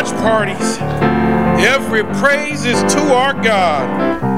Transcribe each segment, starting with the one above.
watch parties. Every praise is to our God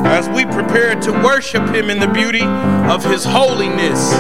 as we prepare to worship Him in the beauty of His holiness.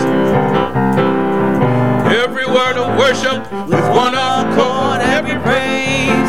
Every word of worship with one accord, every praise,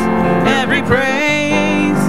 every praise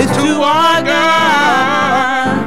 is to our God.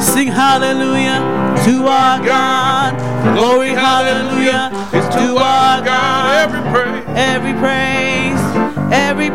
Sing hallelujah to our God. Glory, hallelujah is to our God. Every praise, every praise,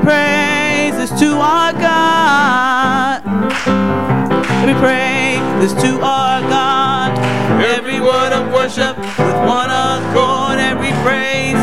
every praise is to our God. Every praise is to our God. Every word of worship with one accord. Every praise,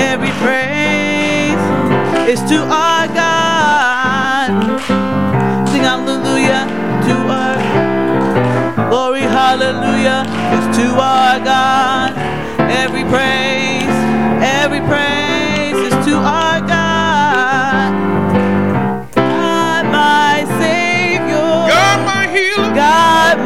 every praise is to our God. Sing hallelujah to our glory. Hallelujah is to our God. Every praise, every praise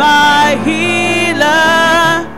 my healer.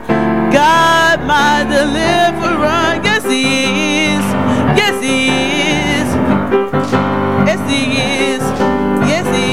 God, my deliverer. Yes, He is. Yes, He is. Yes, He is. Yes, He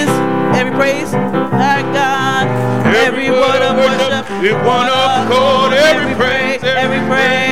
is. Every praise, our God. Every word of worship, with one accord, every praise, every praise,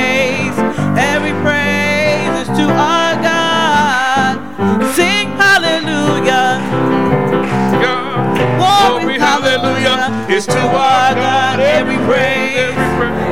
hallelujah is to our God. Every praise,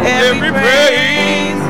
every praise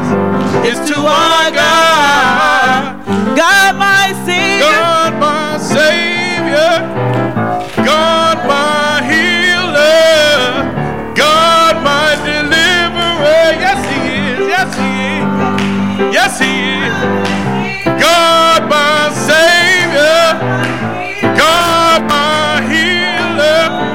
is to our God. God, my Savior. God, my Savior.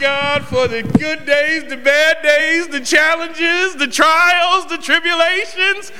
God for the good days, the bad days, the challenges, the trials, the tribulations.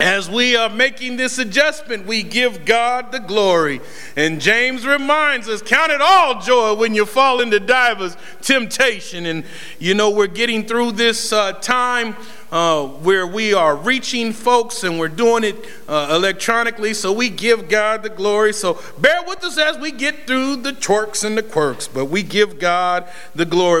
As we are making this adjustment, we give God the glory. And James reminds us count it all joy when you fall into divers temptation. And you know, we're getting through this uh, time uh, where we are reaching folks and we're doing it uh, electronically. So we give God the glory. So bear with us as we get through the twerks and the quirks, but we give God the glory.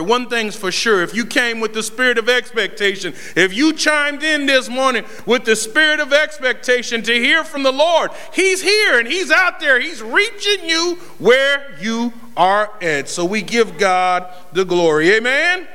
One thing's for sure if you came with the spirit of expectation, if you chimed in this morning with the spirit of expectation to hear from the Lord, He's here and He's out there. He's reaching you where you are at. So we give God the glory. Amen.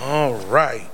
All right.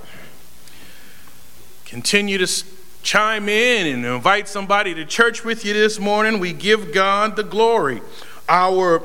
Continue to chime in and invite somebody to church with you this morning. We give God the glory. Our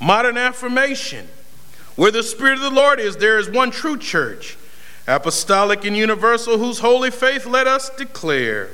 modern affirmation where the Spirit of the Lord is, there is one true church, apostolic and universal, whose holy faith let us declare.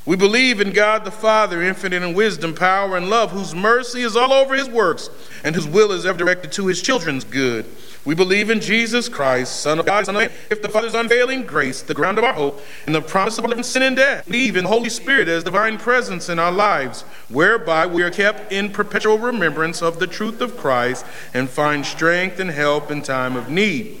We believe in God the Father, infinite in wisdom, power, and love, whose mercy is all over his works, and whose will is ever directed to his children's good. We believe in Jesus Christ, Son of God, Son of Man, if the Father's unfailing grace, the ground of our hope, and the promise of living sin and death. Believe in the Holy Spirit as divine presence in our lives, whereby we are kept in perpetual remembrance of the truth of Christ and find strength and help in time of need.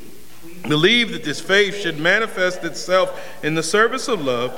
Believe that this faith should manifest itself in the service of love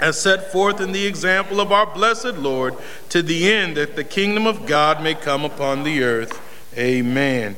as set forth in the example of our blessed Lord, to the end that the kingdom of God may come upon the earth. Amen.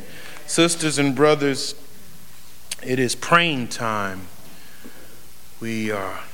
Sisters and brothers, it is praying time. We are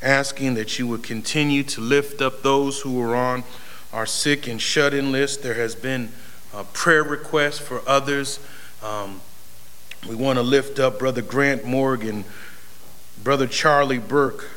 asking that you would continue to lift up those who are on our sick and shut in list. There has been a prayer request for others. Um, we want to lift up Brother Grant Morgan, Brother Charlie Burke,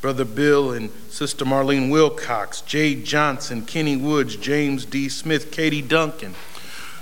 Brother Bill and Sister Marlene Wilcox, Jade Johnson, Kenny Woods, James D. Smith, Katie Duncan,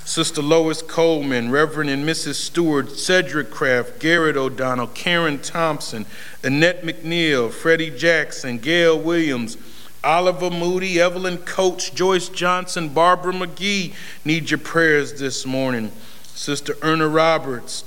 Sister Lois Coleman, Reverend and Mrs. Stewart, Cedric Kraft, Garrett O'Donnell, Karen Thompson, Annette McNeil, Freddie Jackson, Gail Williams, Oliver Moody, Evelyn Coates, Joyce Johnson, Barbara McGee need your prayers this morning. Sister Erna Roberts,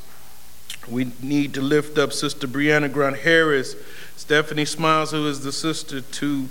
we need to lift up Sister Brianna Grant Harris, Stephanie Smiles, who is the sister to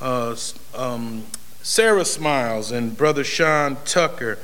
uh, um, Sarah Smiles, and Brother Sean Tucker.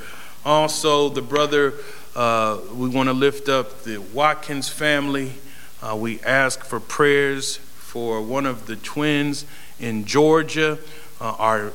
Also, the brother, uh, we want to lift up the Watkins family. Uh, we ask for prayers for one of the twins in Georgia, uh, our,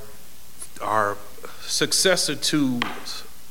our successor to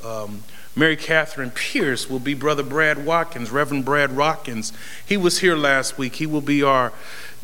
um, Mary Catherine Pierce will be Brother Brad Watkins, Reverend Brad Watkins. He was here last week. He will be our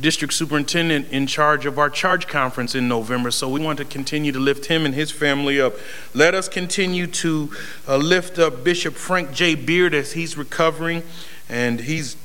district superintendent in charge of our charge conference in November. So we want to continue to lift him and his family up. Let us continue to uh, lift up Bishop Frank J. Beard as he's recovering and he's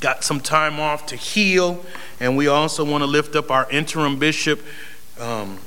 got some time off to heal. And we also want to lift up our interim bishop. Um,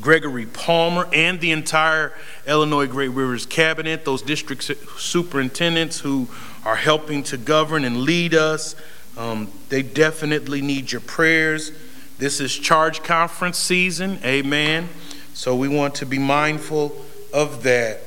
Gregory Palmer and the entire Illinois Great Rivers cabinet, those district superintendents who are helping to govern and lead us. Um, they definitely need your prayers. This is charge conference season, amen. So we want to be mindful of that.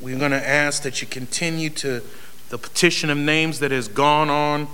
We're going to ask that you continue to the petition of names that has gone on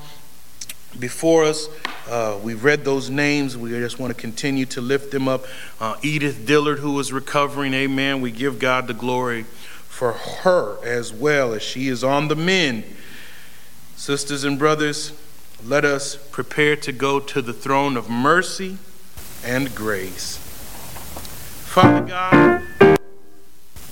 before us. Uh, we've read those names. We just want to continue to lift them up. Uh, Edith Dillard, who is recovering, amen. We give God the glory for her as well as she is on the mend. Sisters and brothers, let us prepare to go to the throne of mercy and grace. Father God,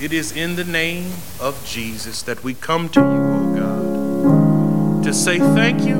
it is in the name of Jesus that we come to you, O God, to say thank you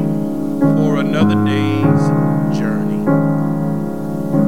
for another day's journey.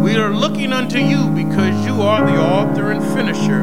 We are looking unto you because you are the author and finisher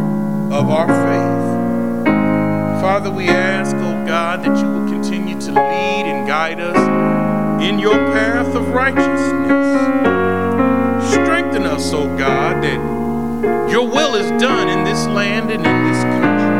of our faith. Father, we ask, oh God, that you will continue to lead and guide us in your path of righteousness. Strengthen us, oh God, that your will is done in this land and in this country.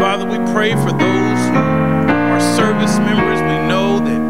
Father, we pray for those who are service members. We know that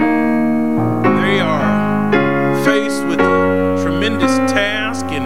they are faced with a tremendous task in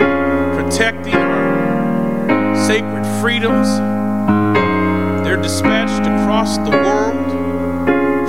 protecting our sacred freedoms. They're dispatched across the world.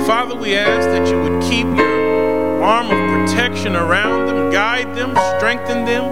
Father, we ask that you would keep your arm of protection around them, guide them, strengthen them.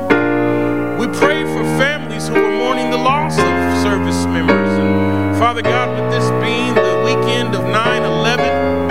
We pray for families who are mourning the loss of service members. And Father God, with this being the weekend of 9 11,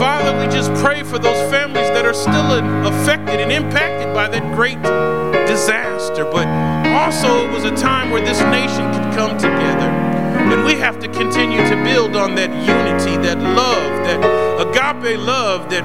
Father, we just pray for those families that are still affected and impacted by that great disaster. But also, it was a time where this nation could come together. And we have to continue to build on that unity, that love, that agape love that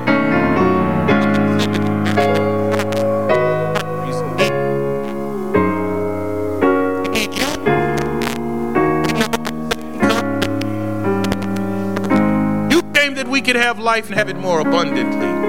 you came that we could have life and have it more abundantly.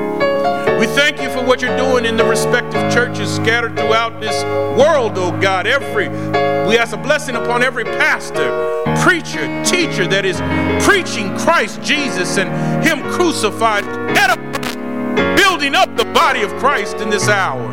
We thank you for what you're doing in the respective churches scattered throughout this world, oh God. Every we ask a blessing upon every pastor, preacher, teacher that is preaching Christ Jesus and Him crucified, building up the body of Christ in this hour.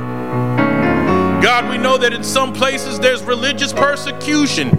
God, we know that in some places there's religious persecution.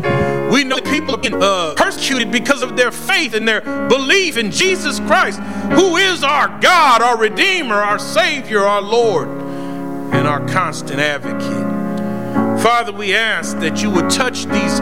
We know people are uh, persecuted because of their faith and their belief in Jesus Christ, who is our God, our Redeemer, our Savior, our Lord, and our constant advocate. Father, we ask that you would touch these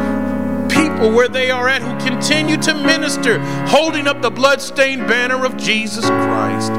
people where they are at who continue to minister, holding up the bloodstained banner of Jesus Christ.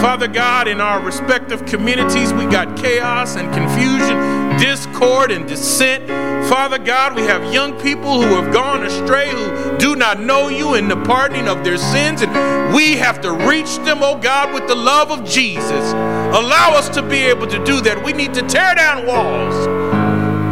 Father God, in our respective communities, we got chaos and confusion, discord and dissent. Father God, we have young people who have gone astray, who do not know you in the pardoning of their sins, and we have to reach them, oh God, with the love of Jesus. Allow us to be able to do that. We need to tear down walls,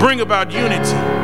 bring about unity.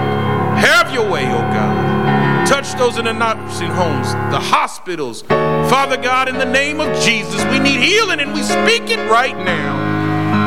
Have your way, oh God. Touch those in the nursing homes, the hospitals. Father God, in the name of Jesus, we need healing and we speak it right now.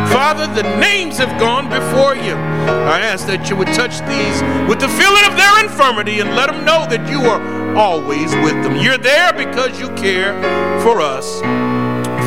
Father, the names have gone before you. I ask that you would touch these with the feeling of their infirmity and let them know that you are always with them. You're there because you care for us.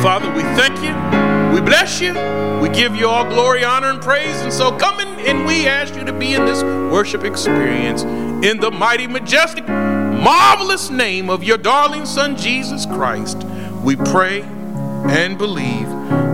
Father, we thank you. We bless you. We give you all glory, honor, and praise. And so come in and we ask you to be in this worship experience in the mighty, majestic, marvelous name of your darling Son, Jesus Christ. We pray and believe.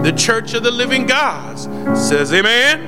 The Church of the Living God says, Amen,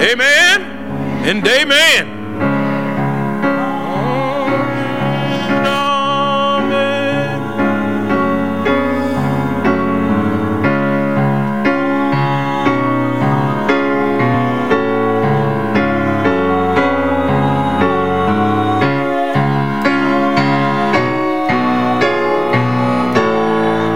Amen, and Amen.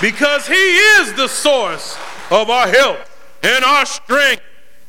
Because He is the source of our help and our strength,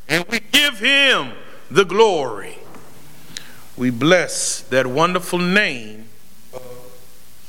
and we give Him the glory. We bless that wonderful name of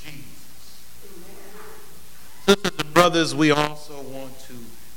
Jesus. Sisters and brothers, we also want to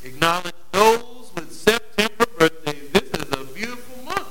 acknowledge those with September birthdays. This is a beautiful month.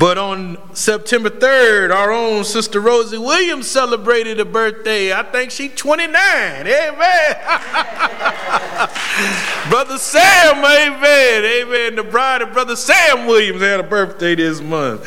But on September 3rd, our own sister Rosie Williams celebrated a birthday. I think she's 29. Amen. brother Sam, amen. Amen. The bride of Brother Sam Williams had a birthday this month.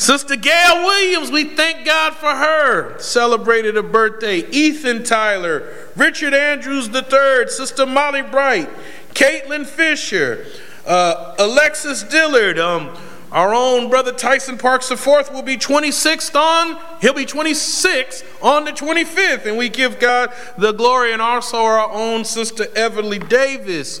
Sister Gail Williams, we thank God for her, celebrated a birthday. Ethan Tyler, Richard Andrews III, Sister Molly Bright, Caitlin Fisher, uh, Alexis Dillard, um, our own brother Tyson Parks IV will be 26th on, he'll be 26 on the 25th. And we give God the glory. And also our own sister Everly Davis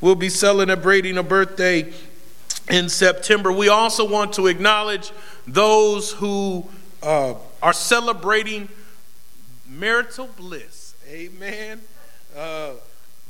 will be celebrating a birthday in September. We also want to acknowledge those who uh, are celebrating marital bliss. Amen. Uh,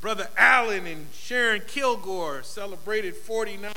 Brother Allen and Sharon Kilgore celebrated 49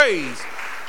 praise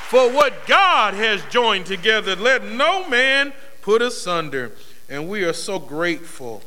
for what God has joined together. Let no man put asunder. And we are so grateful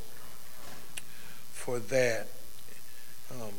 for that. Um,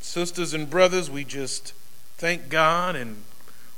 sisters and brothers, we just thank God and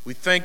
we thank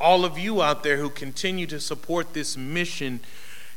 all of you out there who continue to support this mission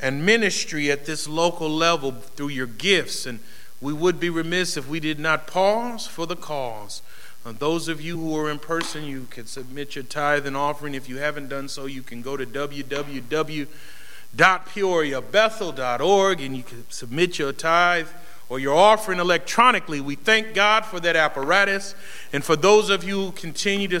and ministry at this local level through your gifts. And we would be remiss if we did not pause for the cause. Uh, those of you who are in person, you can submit your tithe and offering. If you haven't done so, you can go to www.peoriabethel.org and you can submit your tithe or your offering electronically. We thank God for that apparatus. And for those of you who continue to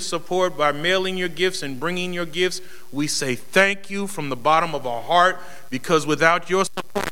support by mailing your gifts and bringing your gifts, we say thank you from the bottom of our heart because without your support,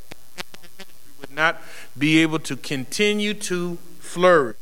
we would not be able to continue to flourish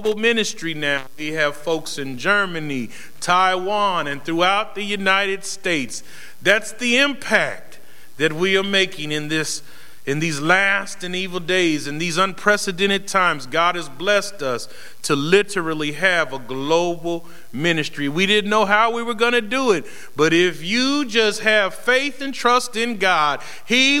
global ministry now. We have folks in Germany, Taiwan, and throughout the United States. That's the impact that we are making in this in these last and evil days, in these unprecedented times, God has blessed us to literally have a global ministry. We didn't know how we were going to do it, but if you just have faith and trust in God, He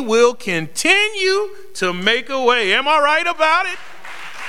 will continue to make a way. Am I right about it?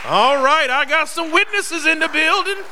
All right, I got some witnesses in the building.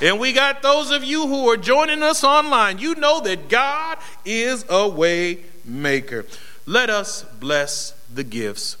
And we got those of you who are joining us online. You know that God is a way maker. Let us bless the gifts.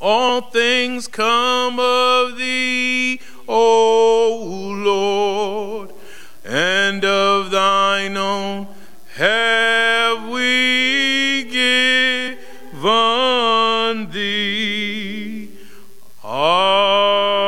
All things come of thee, O Lord, and of thine own have we given thee. Amen.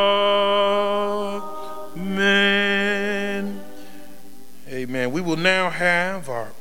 Amen. We will now have our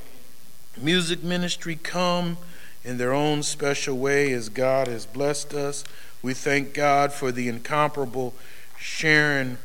music ministry come in their own special way as God has blessed us. We thank God for the incomparable Sharon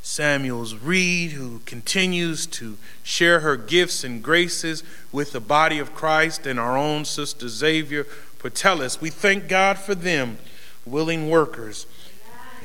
Samuels Reed, who continues to share her gifts and graces with the body of Christ, and our own sister Xavier Putelis. We thank God for them, willing workers.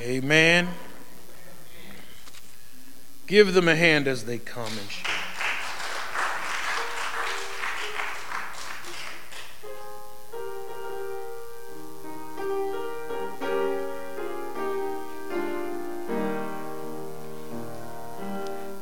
Amen. Give them a hand as they come and share.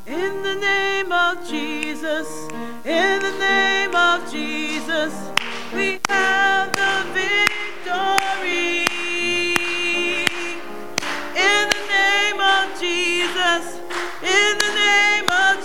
In the name of Jesus, in the name of Jesus, we have the victory.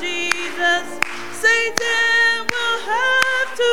Jesus, Satan will have to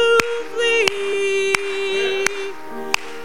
plead.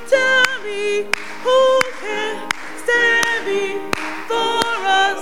Tell me who can stand before us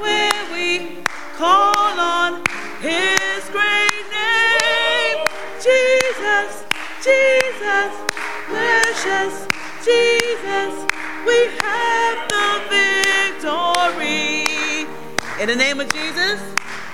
when we call on his great name. Jesus, Jesus, bless us, Jesus, we have the victory. In the name of Jesus,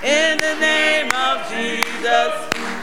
in the name of Jesus,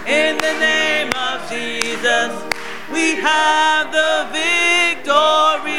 in the name of Jesus, we have the victory.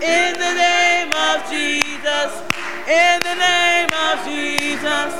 In the name of Jesus, in the name of Jesus,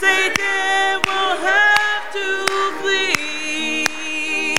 Satan will have to flee.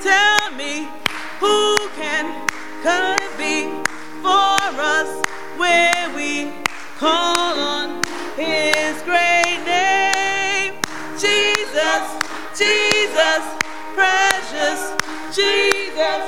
Tell me who can come before us when we call on his great name. Jesus, Jesus, precious Jesus,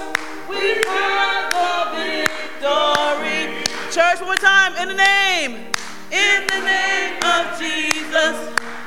we have the victory. Church, one time, in the name, in the name of Jesus,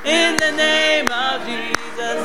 in the name of Jesus,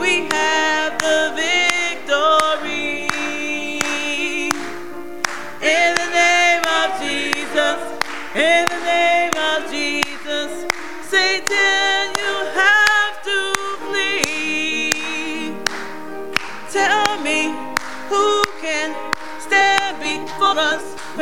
we have the victory.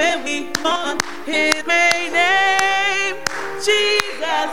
When we call his great name. Jesus,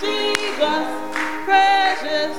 Jesus, precious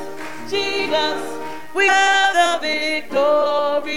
Jesus, we have the victory.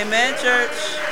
Amen, church.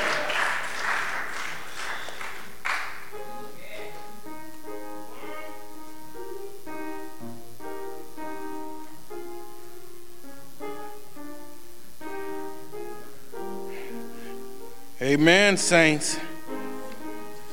Amen, saints.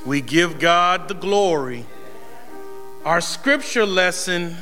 We give God the glory. Our scripture lesson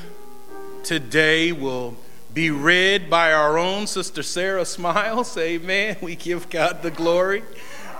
today will be read by our own Sister Sarah Smiles. Amen. We give God the glory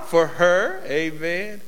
for her. Amen.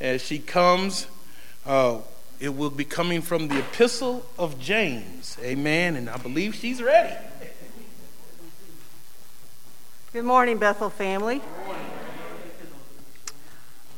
As she comes, uh, it will be coming from the Epistle of James. Amen. And I believe she's ready. Good morning, Bethel family.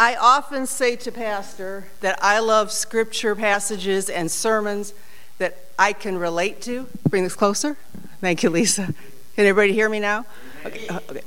I often say to Pastor that I love scripture passages and sermons that I can relate to. Bring this closer. Thank you, Lisa. Can everybody hear me now? Okay. uh, okay.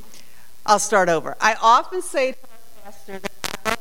I'll start over. I often say to Pastor that I love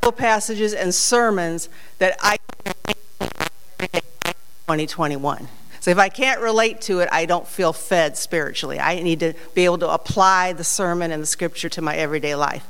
Bible passages and sermons that I can relate to 2021. So if I can't relate to it, I don't feel fed spiritually. I need to be able to apply the sermon and the scripture to my everyday life.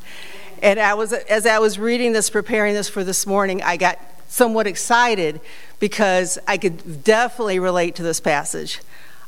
And I was, as I was reading this, preparing this for this morning, I got somewhat excited because I could definitely relate to this passage.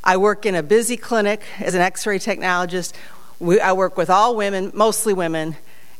I work in a busy clinic as an x ray technologist. We, I work with all women, mostly women.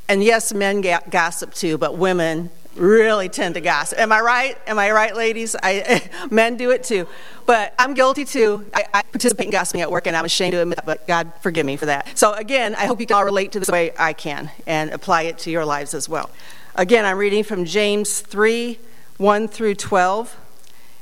And yes, men gossip too, but women really tend to gossip. Am I right? Am I right, ladies? I, men do it too. But I'm guilty too. I, I participate in gossiping at work, and I'm ashamed to admit that, but God forgive me for that. So, again, I hope you can all relate to this way I can and apply it to your lives as well. Again, I'm reading from James 3 1 through 12,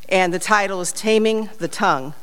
and the title is Taming the Tongue.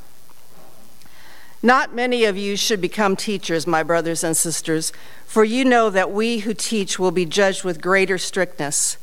Not many of you should become teachers, my brothers and sisters, for you know that we who teach will be judged with greater strictness.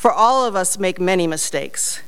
For all of us make many mistakes.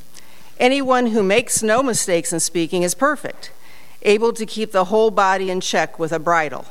Anyone who makes no mistakes in speaking is perfect, able to keep the whole body in check with a bridle.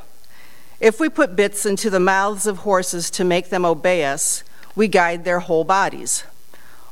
If we put bits into the mouths of horses to make them obey us, we guide their whole bodies.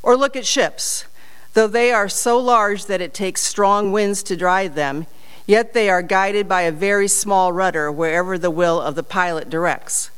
Or look at ships. Though they are so large that it takes strong winds to drive them, Yet they are guided by a very small rudder wherever the will of the pilot directs.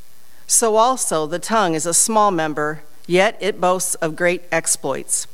So also the tongue is a small member, yet it boasts of great exploits.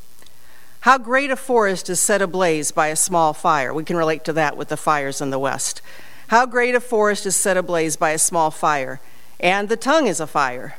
How great a forest is set ablaze by a small fire. We can relate to that with the fires in the West. How great a forest is set ablaze by a small fire. And the tongue is a fire.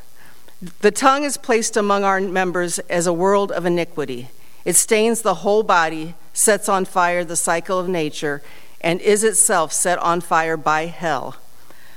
The tongue is placed among our members as a world of iniquity. It stains the whole body, sets on fire the cycle of nature, and is itself set on fire by hell.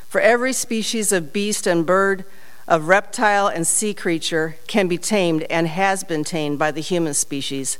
For every species of beast and bird, of reptile and sea creature can be tamed and has been tamed by the human species,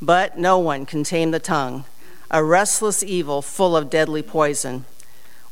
but no one can tame the tongue, a restless evil full of deadly poison.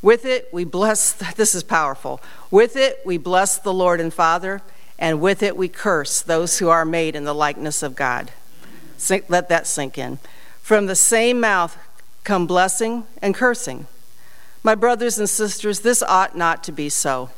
With it we bless, this is powerful. With it we bless the Lord and Father, and with it we curse those who are made in the likeness of God. Let that sink in. From the same mouth come blessing and cursing. My brothers and sisters, this ought not to be so.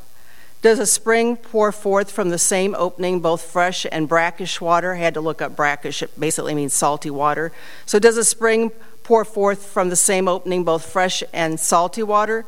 Does a spring pour forth from the same opening both fresh and brackish water? I had to look up brackish, it basically means salty water. So, does a spring pour forth from the same opening both fresh and salty water?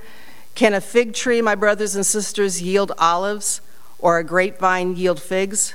Can a fig tree, my brothers and sisters, yield olives, or a grapevine yield figs?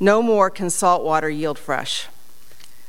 No more can salt water yield fresh.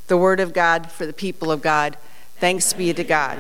The word of God for the people of God. Thanks be to God.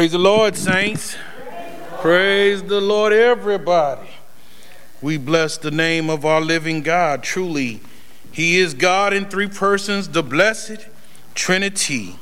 Praise the Lord, saints. Praise the Lord, everybody. We bless the name of our living God. Truly, He is God in three persons, the blessed Trinity.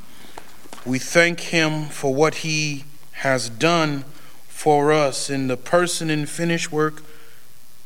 We thank Him for what He has done for us in the person and finished work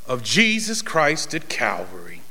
of Jesus Christ at Calvary.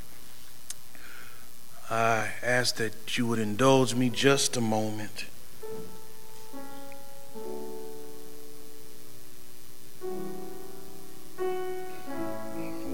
I ask that you would indulge me just a moment.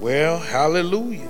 Well, hallelujah.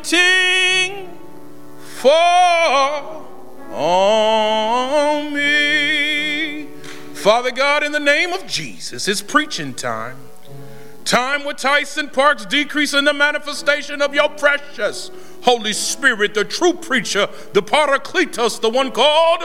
Anointing fall on me. Father God, in the name of Jesus, it's preaching time. Time with Tyson Parks decrease in the manifestation of your precious Holy Spirit, the true preacher, the Paracletos, the one called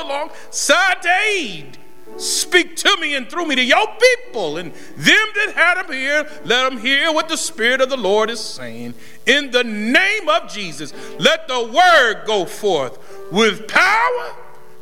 to aid. Speak to me and through me to your people and them that had them here, let them hear what the Spirit of the Lord is saying. In the name of Jesus, let the word go forth with power,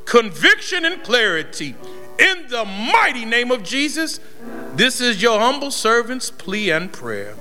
conviction, and clarity. In the mighty name of Jesus, this is your humble servant's plea and prayer.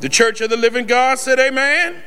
The church of the living God said, Amen.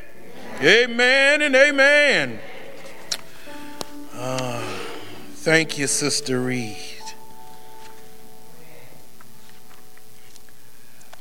Amen, and amen. Uh, thank you, Sister Reed.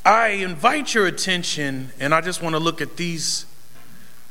I invite your attention, and I just want to look at these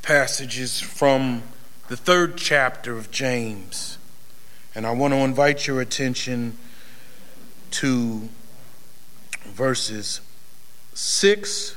passages from the third chapter of James. And I want to invite your attention to verses 6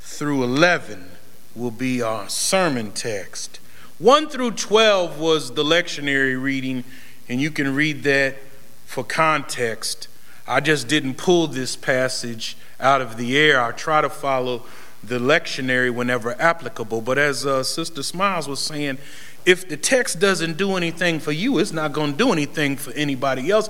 through 11 will be our sermon text. 1 through 12 was the lectionary reading, and you can read that for context. I just didn't pull this passage out of the air. I try to follow the lectionary whenever applicable. But as uh, Sister Smiles was saying, if the text doesn't do anything for you, it's not going to do anything for anybody else.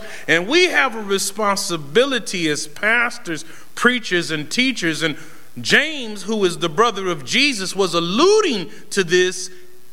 And we have a responsibility as pastors, preachers, and teachers. And James, who is the brother of Jesus, was alluding to this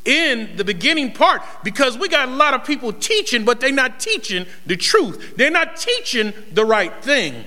in the beginning part because we got a lot of people teaching, but they're not teaching the truth. They're not teaching the right thing.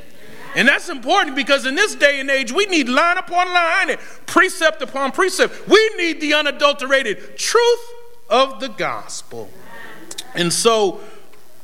And that's important because in this day and age, we need line upon line and precept upon precept. We need the unadulterated truth of the gospel. And so,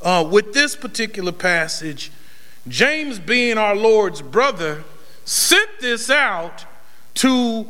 uh, with this particular passage, James, being our Lord's brother, sent this out to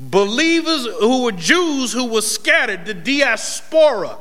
believers who were Jews who were scattered, the diaspora.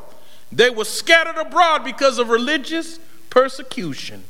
They were scattered abroad because of religious persecution.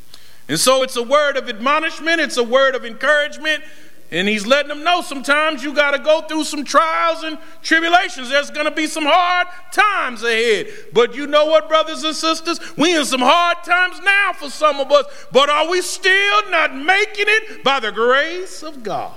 And so it's a word of admonishment, it's a word of encouragement. And he's letting them know sometimes you got to go through some trials and tribulations. There's going to be some hard times ahead. But you know what, brothers and sisters? We in some hard times now for some of us. But are we still not making it by the grace of God?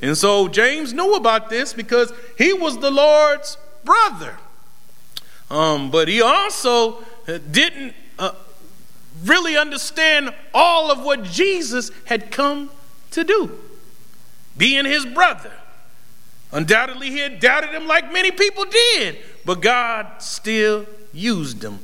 And so James knew about this because he was the Lord's brother. Um, but he also didn't uh, really understand all of what Jesus had come to do, being his brother. Undoubtedly, he had doubted him like many people did, but God still used him.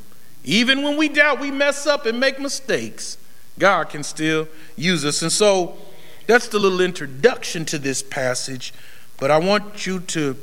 Even when we doubt, we mess up and make mistakes, God can still use us. And so, that's the little introduction to this passage, but I want you to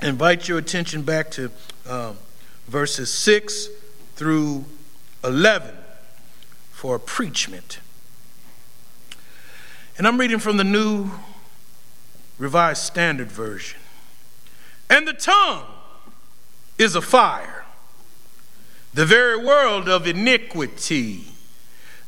invite your attention back to uh, verses 6 through 11 for a preachment. And I'm reading from the New Revised Standard Version. And the tongue is a fire, the very world of iniquity.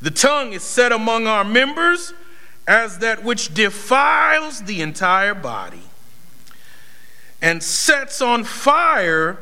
The tongue is set among our members as that which defiles the entire body and sets on fire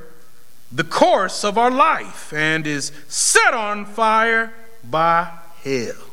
the course of our life and is set on fire by hell.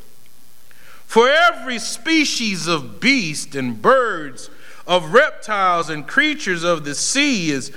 For every species of beast and birds, of reptiles and creatures of the sea is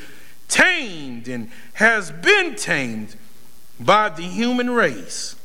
tamed and has been tamed by the human race.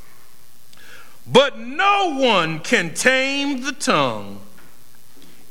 But no one can tame the tongue.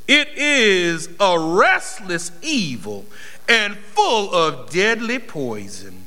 It is a restless evil and full of deadly poison.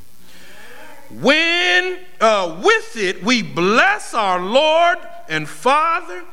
When uh, with it we bless our Lord and Father,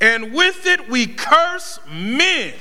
and with it we curse men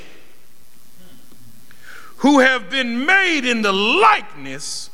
who have been made in the likeness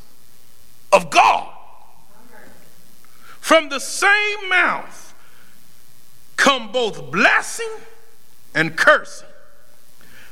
of God. From the same mouth come both blessing and cursing.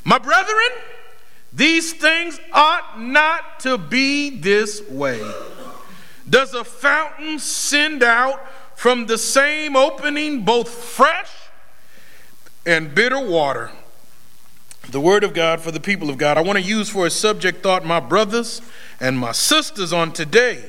My brethren, these things ought not to be this way. Does a fountain send out from the same opening both fresh and bitter water? The word of God for the people of God. I want to use for a subject thought my brothers and my sisters on today.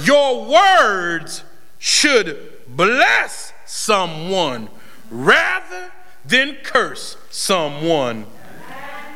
Your words should bless someone rather than curse someone.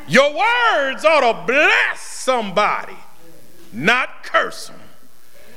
Your words ought to bless somebody, not curse them.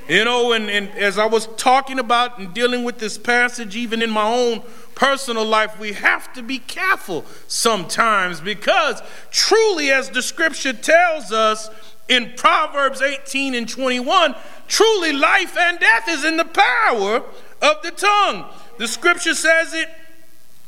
You know, and, and as I was talking about and dealing with this passage, even in my own personal life, we have to be careful sometimes because truly, as the scripture tells us in Proverbs 18 and 21, truly life and death is in the power of the tongue. The scripture says it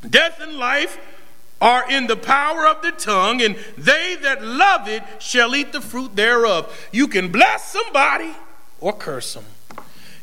death and life are in the power of the tongue, and they that love it shall eat the fruit thereof. You can bless somebody or curse them.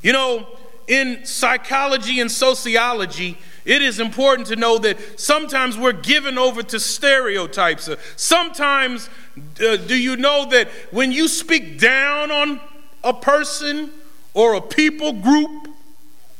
You know, in psychology and sociology, it is important to know that sometimes we're given over to stereotypes. Sometimes, uh, do you know that when you speak down on a person or a people group,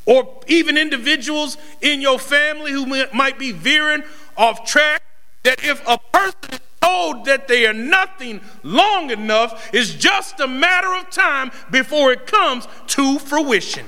or even individuals in your family who might be veering off track, that if a person is told that they are nothing long enough, it's just a matter of time before it comes to fruition.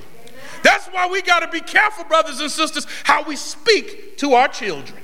That's why we got to be careful, brothers and sisters, how we speak to our children.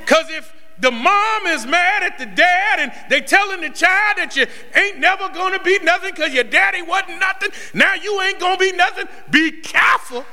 Because if the mom is mad at the dad and they telling the child that you ain't never gonna be nothing because your daddy wasn't nothing, now you ain't gonna be nothing, be careful.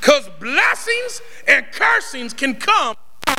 Because blessings and cursings can come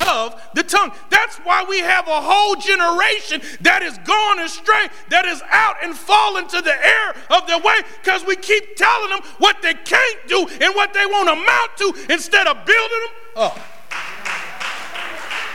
of the tongue. That's why we have a whole generation that is gone astray, that is out and fallen to the air of their way because we keep telling them what they can't do and what they won't amount to instead of building them up.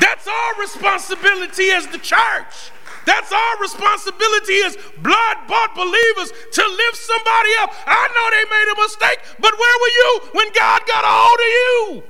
That's our responsibility as the church. That's our responsibility as blood bought believers to lift somebody up. I know they made a mistake, but where were you when God got a hold of you?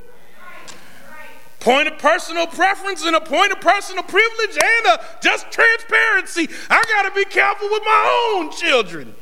Point of personal preference and a point of personal privilege and a just transparency. I got to be careful with my own children.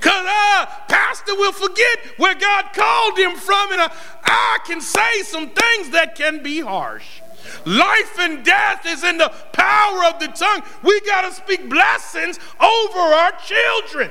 Because uh, pastor will forget where God called him from, and uh, I can say some things that can be harsh. Life and death is in the power of the tongue. We got to speak blessings over our children.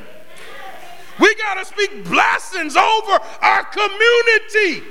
We got to speak blessings over our community.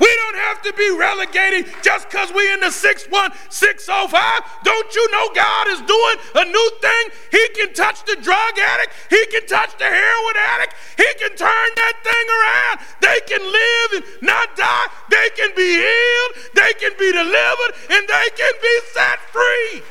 We don't have to be relegated just because we're in the 61605. Don't you know God is doing a new thing? He can touch the drug addict, He can touch the heroin addict, He can turn that thing around. They can live and not die, they can be healed, they can be delivered, and they can be set free.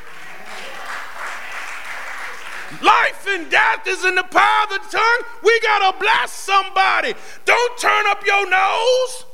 Life and death is in the power of the tongue. We got to bless somebody. Don't turn up your nose.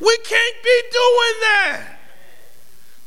We can't be doing that.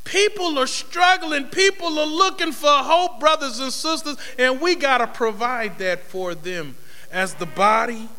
People are struggling. People are looking for hope, brothers and sisters, and we got to provide that for them as the body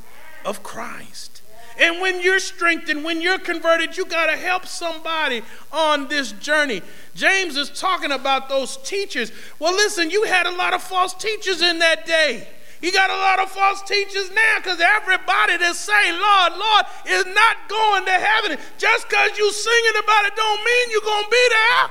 of Christ. And when you're strengthened, when you're converted, you got to help somebody on this journey. James is talking about those teachers. Well, listen, you had a lot of false teachers in that day. You got a lot of false teachers now because everybody that's saying, Lord, Lord, is not going to heaven. Just because you singing about it don't mean you're going to be there.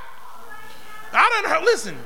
I don't know. Listen,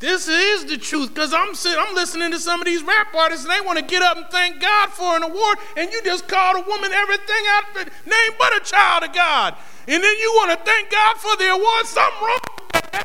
this is the truth because I'm sitting, I'm listening to some of these rap artists and they want to get up and thank God for an award, and you just called a woman everything out but name but a child of God, and then you want to thank God for the award. Something wrong.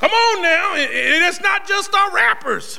Come on now, and it's not just our rappers.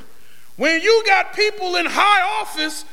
When you got people in high office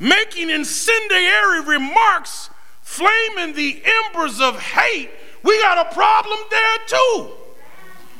making incendiary remarks, flaming the embers of hate, we got a problem there too.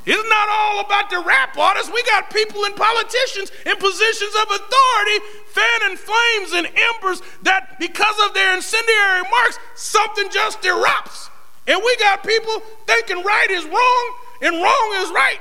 It's not all about the rap artists. We got people and politicians in positions of authority fanning flames and embers that, because of their incendiary remarks, something just erupts. And we got people thinking right is wrong and wrong is right,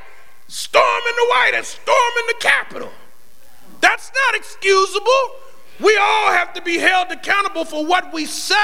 storming the White House, storming the Capitol. That's not excusable. We all have to be held accountable for what we say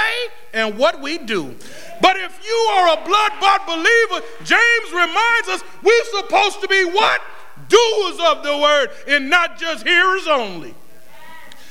and what we do. But if you are a blood bought believer, James reminds us we're supposed to be what? Doers of the word and not just hearers only.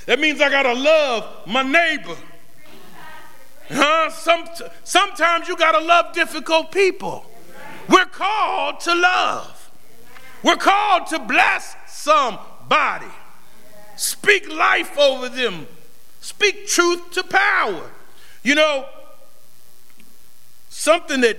That means I got to love my neighbor. Huh? Some, sometimes you got to love difficult people. We're called to love, we're called to bless somebody. Speak life over them. Speak truth to power. You know, something that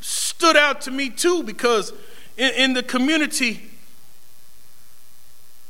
stood out to me too, because in, in the community,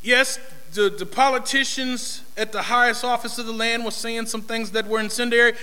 yes, the, the politicians at the highest office of the land were saying some things that were incendiary,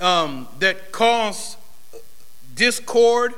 um, that caused discord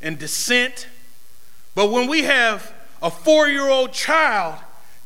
and dissent. But when we have a four year old child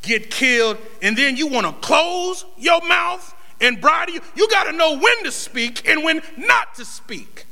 get killed, and then you want to close your mouth and bridle you. You got to know when to speak and when not to speak.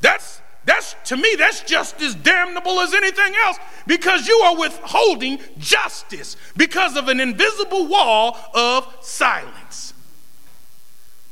That's that's to me that's just as damnable as anything else because you are withholding justice because of an invisible wall of silence.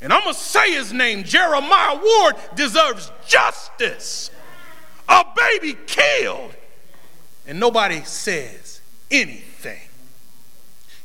And I'm going to say his name. Jeremiah Ward deserves justice. A baby killed. And nobody says anything.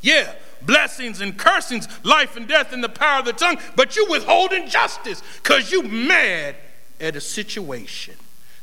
Yeah, blessings and cursings, life and death in the power of the tongue, but you withholding justice because you mad at a situation.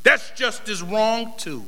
That's just as wrong too.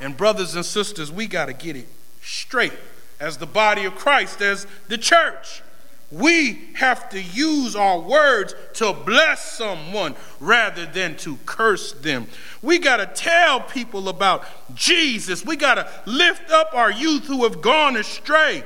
And brothers and sisters, we got to get it straight as the body of Christ, as the church. We have to use our words to bless someone rather than to curse them. We got to tell people about Jesus. We got to lift up our youth who have gone astray.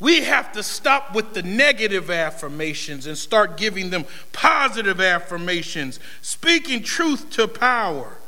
We have to stop with the negative affirmations and start giving them positive affirmations, speaking truth to power.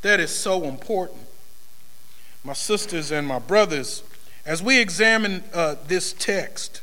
That is so important. My sisters and my brothers, as we examine uh, this text,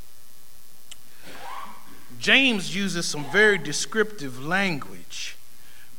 James uses some very descriptive language.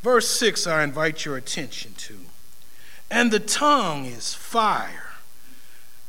Verse 6, I invite your attention to. And the tongue is fire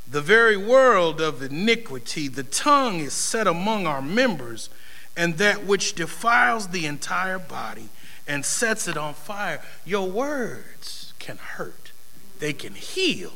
the very world of iniquity, the tongue is set among our members, and that which defiles the entire body and sets it on fire. Your words can hurt, they can heal,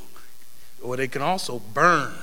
or they can also burn.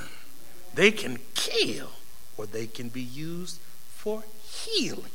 They can kill, or they can be used for healing.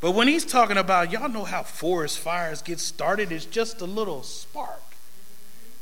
But when he's talking about, y'all know how forest fires get started, it's just a little spark.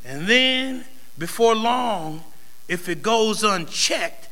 And then, before long, if it goes unchecked,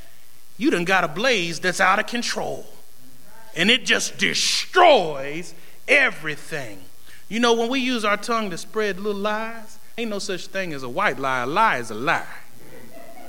you done got a blaze that's out of control. And it just destroys everything. You know, when we use our tongue to spread little lies, ain't no such thing as a white lie. A lie is a lie.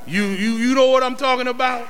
You, you, you know what I'm talking about?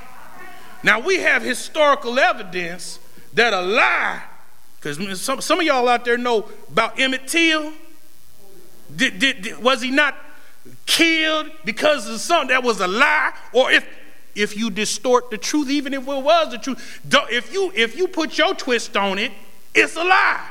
Now, we have historical evidence that a lie, because some, some of y'all out there know about Emmett Till. Did, did, did, was he not killed because of something that was a lie, or if if you distort the truth, even if it was the truth, if you if you put your twist on it, it's a lie.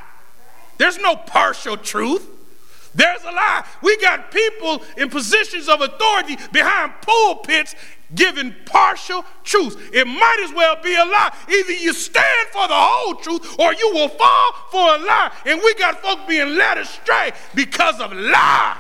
There's no partial truth. There's a lie. We got people in positions of authority behind pulpits giving partial truth. It might as well be a lie. Either you stand for the whole truth or you will fall for a lie. And we got folks being led astray because of lies.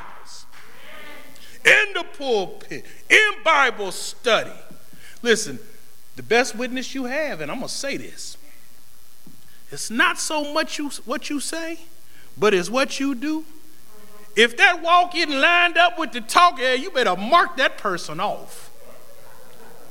In the pulpit, in Bible study. Listen, the best witness you have, and I'm going to say this, it's not so much you, what you say, but it's what you do. If that walk isn't lined up with the talk, yeah, you better mark that person off.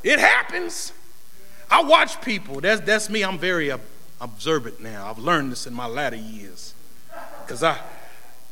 It happens. I watch people. That's, that's me. I'm very observant now. I've learned this in my latter years. Because I,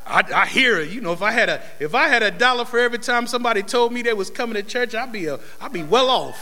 I, I hear it. You know, if I had a if I had a dollar for every time somebody told me they was coming to church, I'd be a I'd be well off.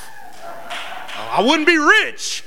I wouldn't be rich,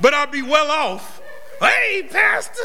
but I'd be well off. Hey, pastor.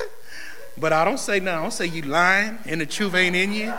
But I don't say no. I don't say you lying and the truth ain't in you.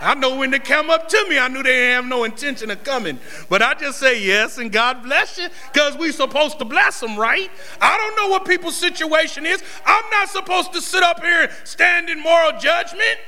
I know when they come up to me, I knew they didn't have no intention of coming. But I just say yes and God bless you because we supposed to bless them, right? I don't know what people's situation is. I'm not supposed to sit up here and stand in moral judgment.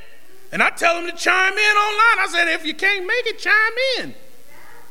And I tell them to chime in online. I said, if you can't make it, chime in.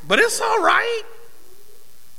But it's all right.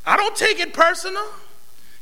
I don't take it personal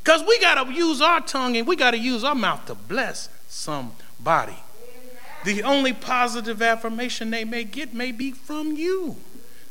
because we got to use our tongue and we got to use our mouth to bless somebody. The only positive affirmation they may get may be from you.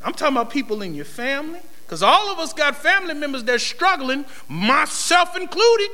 I'm talking about people in your family because all of us got family members that are struggling, myself included.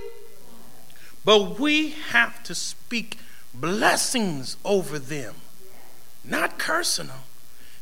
But we have to speak blessings over them, not cursing them.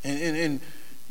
And, and, and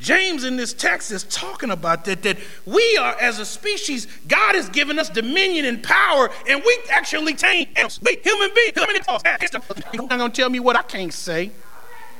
James in this text is talking about that, that we are, as a species, God has given us dominion and power, and we actually tame animals. We human beings. You're not to tell me what I can't say.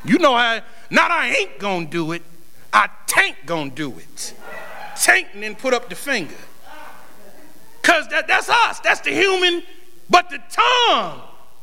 You know, I, not I ain't to do it. I tank to do it. Tank and put up the finger. Because that, that's us. That's the human. But the tongue,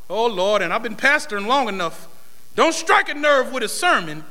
oh Lord, and I've been pastoring long enough. Don't strike a nerve with a sermon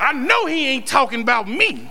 I know he ain't talking about me.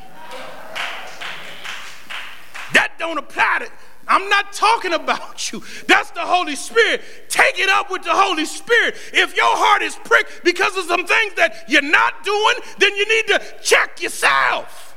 That don't apply to I'm not talking about you. That's the Holy Spirit. Take it up with the Holy Spirit. If your heart is pricked because of some things that you're not doing, then you need to check yourself.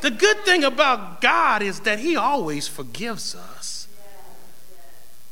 The good thing about God is that He always forgives us.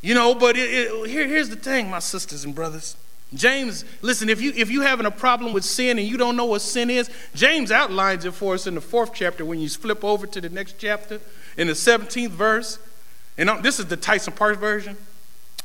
You know, but it, it, here, here's the thing, my sisters and brothers. James, listen, if you if you having a problem with sin and you don't know what sin is, James outlines it for us in the fourth chapter when you flip over to the next chapter in the 17th verse. And this is the Tyson Park version.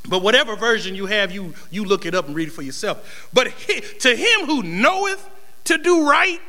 But whatever version you have, you you look it up and read it for yourself. But he, to him who knoweth to do right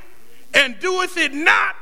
and doeth it not,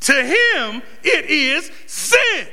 to him it is sin.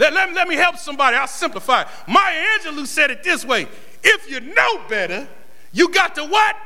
Let, let, let me help somebody. I'll simplify. Maya Angelou said it this way if you know better, you got to what?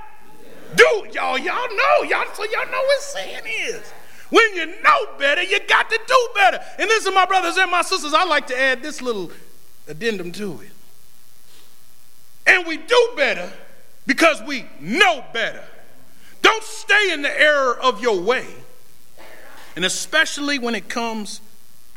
Do y'all, y'all know, y'all, so y'all know what sin is. When you know better, you got to do better. And listen, my brothers and my sisters, I like to add this little addendum to it. And we do better because we know better. Don't stay in the error of your way. And especially when it comes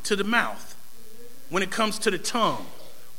to the mouth, when it comes to the tongue,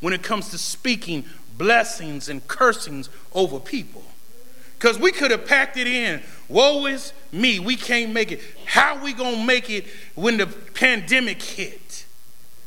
when it comes to speaking blessings and cursings over people. Because we could have packed it in. Woe is me. We can't make it. How we going to make it when the pandemic hit?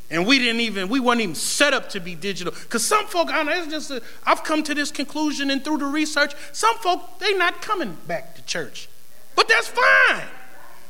And we didn't even, we weren't even set up to be digital. Because some folk, I know, it's just, a, I've come to this conclusion and through the research, some folk, they not coming back to church. But that's fine.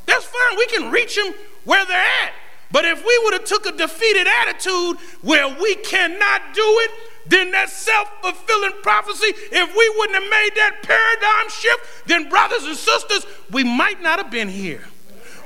That's fine. We can reach them where they're at. But if we would have took a defeated attitude where we cannot do it, then that self-fulfilling prophecy, if we wouldn't have made that paradigm shift, then brothers and sisters, we might not have been here.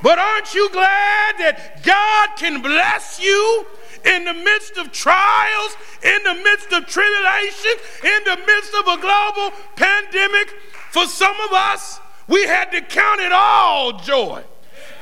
But aren't you glad that God can bless you in the midst of trials, in the midst of tribulation, in the midst of a global pandemic? For some of us, we had to count it all joy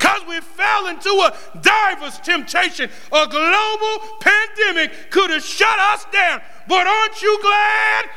because we fell into a diverse temptation. A global pandemic could have shut us down. But aren't you glad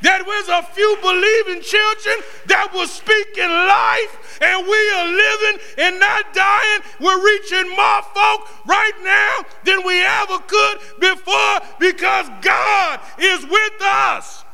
that there's a few believing children that will speak in life and we are living and not dying? We're reaching more folk right now than we ever could before because God is with us.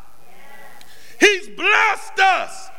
He's blessed us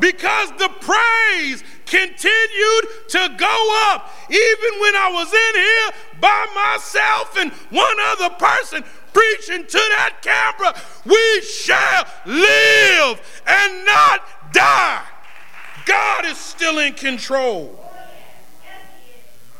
because the praise continued to go up. Even when I was in here by myself and one other person preaching to that camera, we shall live and not die. God is still in control.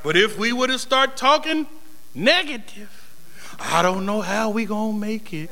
But if we were to start talking negative, I don't know how we to make it.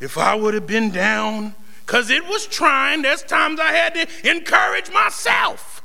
If I would have been down, because it was trying, there's times I had to encourage myself.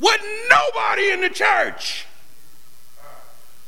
Wasn't nobody in the church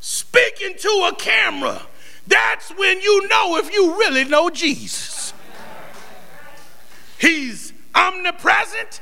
speaking to a camera. That's when you know if you really know Jesus. He's omnipresent.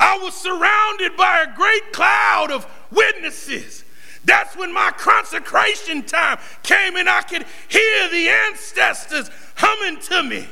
I was surrounded by a great cloud of witnesses. That's when my consecration time came and I could hear the ancestors humming to me,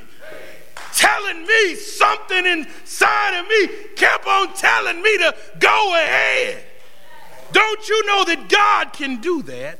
telling me something inside of me kept on telling me to go ahead. Don't you know that God can do that?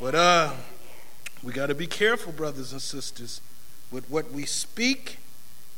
But uh we got to be careful brothers and sisters with what we speak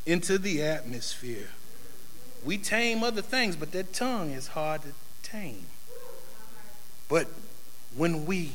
into the atmosphere. We tame other things, but that tongue is hard to tame. But when we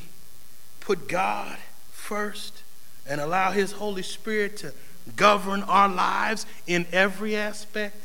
put God first and allow His Holy Spirit to govern our lives in every aspect,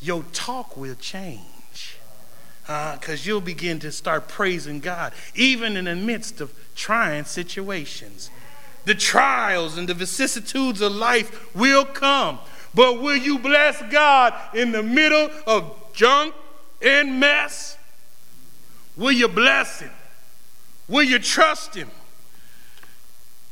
your talk will change. Because uh, you'll begin to start praising God, even in the midst of trying situations. The trials and the vicissitudes of life will come. But will you bless God in the middle of junk and mess? Will you bless Him? Will you trust Him?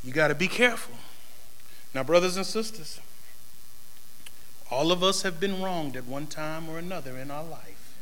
You got to be careful. Now, brothers and sisters, all of us have been wronged at one time or another in our life.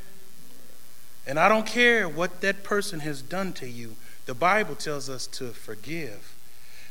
And I don't care what that person has done to you, the Bible tells us to forgive.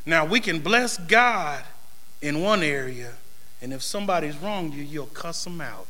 Now, we can bless God in one area, and if somebody's wronged you, you'll cuss them out.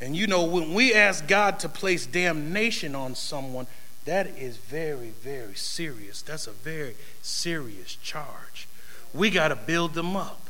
And you know, when we ask God to place damnation on someone, that is very, very serious. That's a very serious charge. We got to build them up.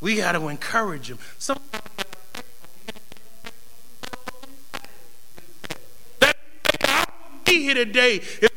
We got to encourage them. Some be here today if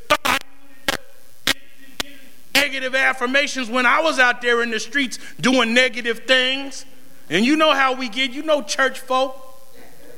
negative affirmations when I was out there in the streets doing negative things. And you know how we get, you know, church folk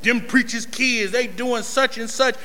them preachers' kids, they doing such and such.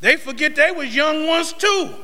They forget they was young ones too.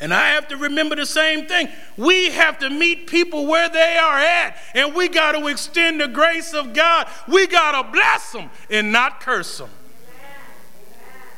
And I have to remember the same thing. We have to meet people where they are at, and we got to extend the grace of God. We got to bless them and not curse them.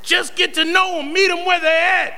Just get to know them, meet them where they're at,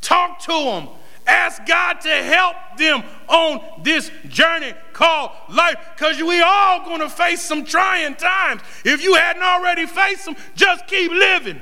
talk to them, Ask God to help them on this journey called life because we all going to face some trying times. If you hadn't already faced them, just keep living.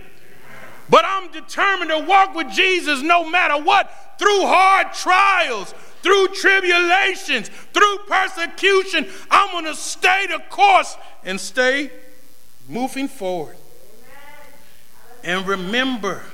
But I'm determined to walk with Jesus no matter what, through hard trials, through tribulations, through persecution. I'm going to stay the course and stay moving forward. And remember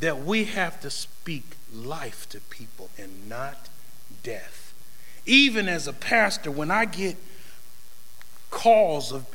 that we have to speak life to people and not death. Even as a pastor, when I get calls of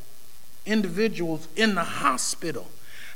individuals in the hospital,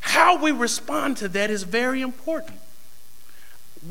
how we respond to that is very important.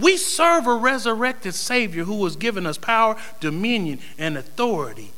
We serve a resurrected Savior who has given us power, dominion, and authority.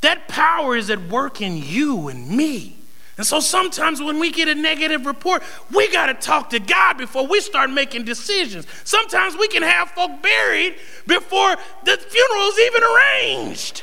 That power is at work in you and me. And so sometimes when we get a negative report, we got to talk to God before we start making decisions. Sometimes we can have folk buried before the funeral is even arranged.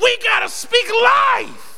We got to speak life.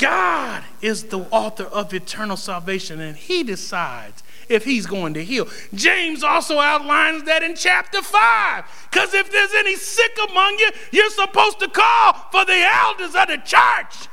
God is the author of eternal salvation, and He decides if He's going to heal. James also outlines that in chapter 5. Because if there's any sick among you, you're supposed to call for the elders of the church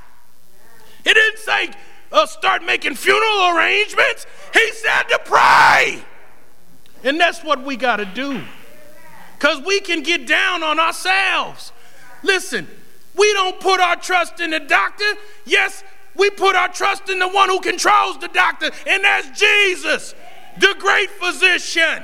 he didn't say uh, start making funeral arrangements. He said to pray. And that's what we got to do. Because we can get down on ourselves. Listen, we don't put our trust in the doctor. Yes, we put our trust in the one who controls the doctor, and that's Jesus, the great physician.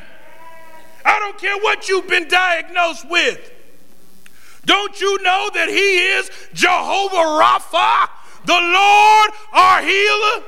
I don't care what you've been diagnosed with. Don't you know that He is Jehovah Rapha, the Lord our healer?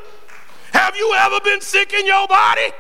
Have you ever been sick in your body?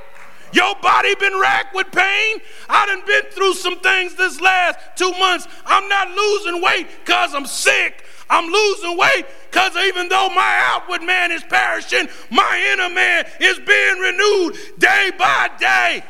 Your body been racked with pain? I done been through some things this last two months. I'm not losing weight because I'm sick. I'm losing weight because even though my outward man is perishing, my inner man is being renewed day by day.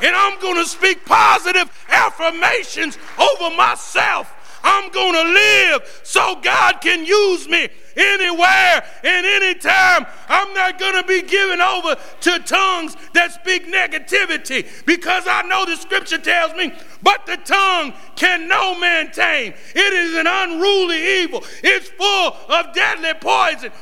And I'm going to speak positive affirmations over myself. I'm going to live so God can use me anywhere and anytime. I'm not going to be given over to tongues that speak negativity because I know the scripture tells me, but the tongue can no man tame. It is an unruly evil, it's full of deadly poison.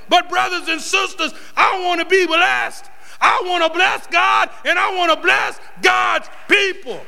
But, brothers and sisters, I want to be blessed. I want to bless God and I want to bless God's people.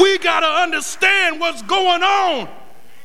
We got to understand what's going on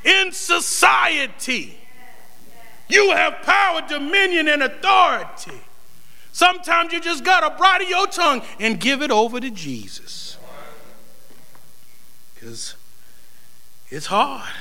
in society. You have power, dominion, and authority. Sometimes you just got to bridle your tongue and give it over to Jesus. Because it's hard.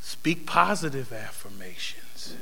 Speak positive affirmations,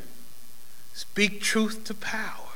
speak truth to power.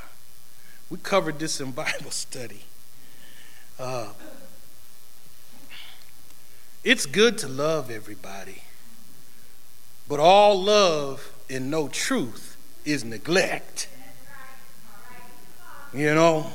We covered this in Bible study. Uh, it's good to love everybody, but all love and no truth is neglect. You know,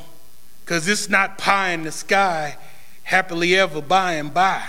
because it's not pie in the sky, happily ever by and by.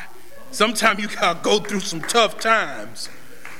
Sometimes you gotta go through some tough times.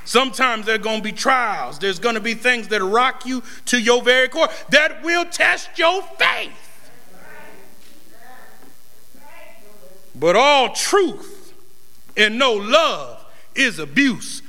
Sometimes there are to be trials. There's to be things that rock you to your very core that will test your faith. But all truth and no love is abuse.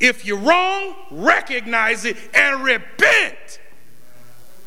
If you're wrong, recognize it and repent.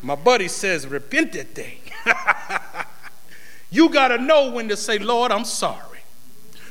My buddy says, repentate. you got to know when to say, Lord, I'm sorry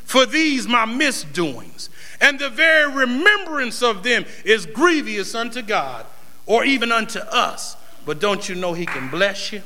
for these my misdoings. And the very remembrance of them is grievous unto God or even unto us. But don't you know He can bless you?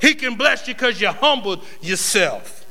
He can bless you because you humbled yourself.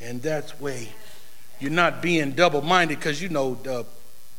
And that's way you're not being double minded because you know, uh,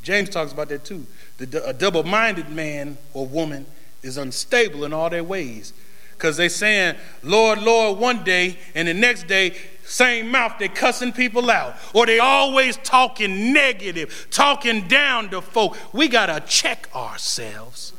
James talks about that too. The, a double minded man or woman is unstable in all their ways because they saying, Lord, Lord, one day, and the next day, same mouth, they cussing people out. Or they always talking negative, talking down to folk. We got to check ourselves,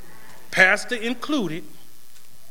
pastor included,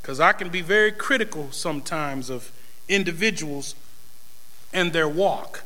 because I can be very critical sometimes of individuals and their walk.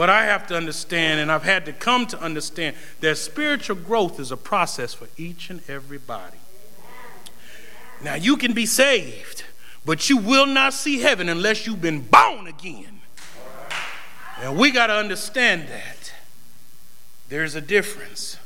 But I have to understand, and I've had to come to understand, that spiritual growth is a process for each and everybody. Now, you can be saved, but you will not see heaven unless you've been born again. And we got to understand that. There's a difference.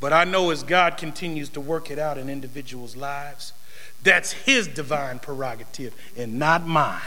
But I know as God continues to work it out in individuals' lives, that's His divine prerogative and not mine.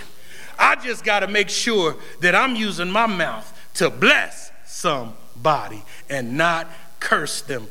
I just got to make sure that I'm using my mouth to bless somebody and not curse them.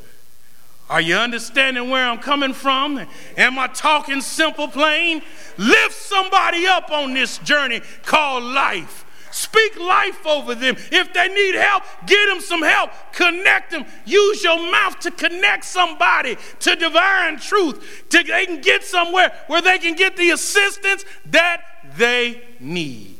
Are you understanding where I'm coming from? Am I talking simple, plain? Lift somebody up on this journey called life. Speak life over them. If they need help, get them some help. Connect them. Use your mouth to connect somebody to divine truth. To they can get somewhere where they can get the assistance that they need.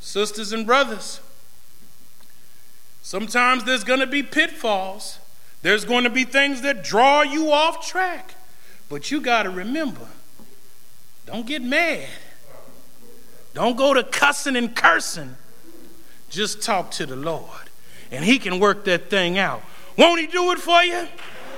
Sisters and brothers, Sometimes there's going to be pitfalls. There's going to be things that draw you off track. But you got to remember don't get mad. Don't go to cussing and cursing. Just talk to the Lord, and He can work that thing out. Won't He do it for you?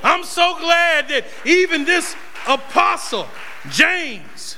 I'm so glad that even this apostle, James,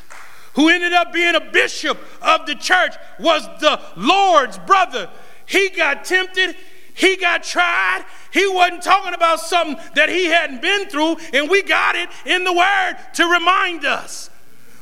who ended up being a bishop of the church, was the Lord's brother. He got tempted, he got tried. He wasn't talking about something that he hadn't been through, and we got it in the Word to remind us.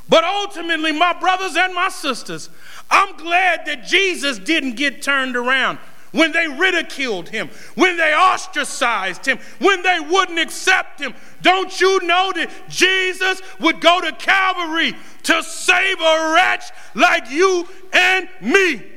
But ultimately, my brothers and my sisters, I'm glad that Jesus didn't get turned around when they ridiculed him, when they ostracized him, when they wouldn't accept him. Don't you know that Jesus would go to Calvary to save a wretch like you and me?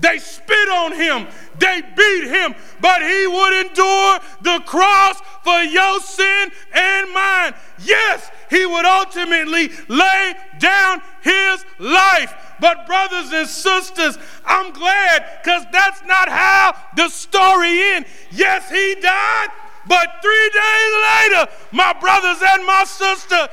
They spit on him. They beat him. But he would endure the cross for your sin and mine. Yes, he would ultimately lay down his life. But, brothers and sisters, I'm glad because that's not how the story ends. Yes, he died, but three days later, my brothers and my sister,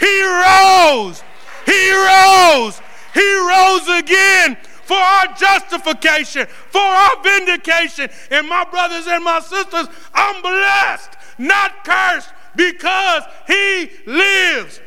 he rose. He rose. He rose again for our justification, for our vindication. And my brothers and my sisters, I'm blessed, not cursed, because He lives.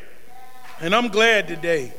And I'm glad today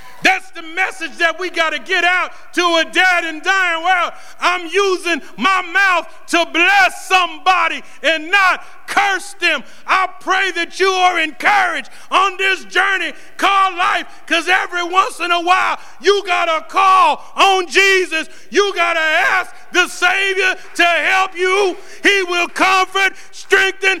that's the message that we got to get out to a dead and dying world. I'm using my mouth to bless somebody and not curse them. I pray that you are encouraged on this journey called life because every once in a while you got to call on Jesus. You got to ask the Savior to help you. He will comfort, strengthen,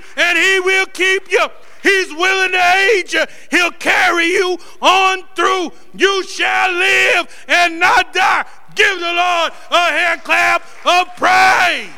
and He will keep you. He's willing to aid you. He'll carry you on through. You shall live and not die. Give the Lord a hand clap of praise.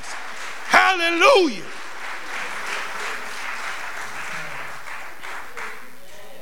Hallelujah.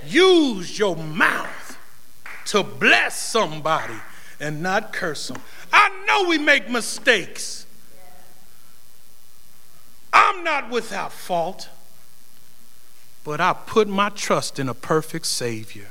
Use your mouth to bless somebody and not curse them. I know we make mistakes. I'm not without fault but I put my trust in a perfect Savior.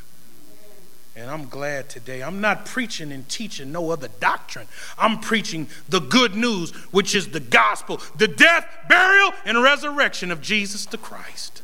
And I'm glad today. I'm not preaching and teaching no other doctrine. I'm preaching the good news, which is the gospel, the death, burial, and resurrection of Jesus the Christ.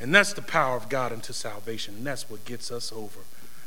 And that's the power of God unto salvation. And that's what gets us over,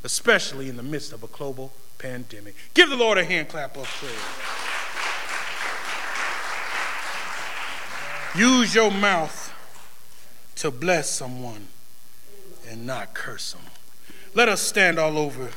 especially in the midst of a global pandemic. Give the Lord a hand clap of praise. Use your mouth to bless someone and not curse them. Let us stand all over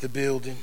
the building.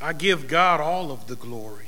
I give God all of the glory.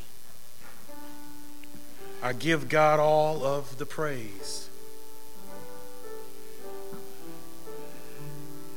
I give God all of the praise.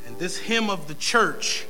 And this hymn of the church,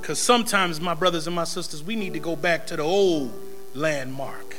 because sometimes, my brothers and my sisters, we need to go back to the old landmark.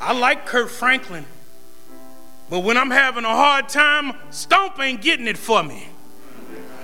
I like Kirk Franklin, but when I'm having a hard time, Stomp ain't getting it for me.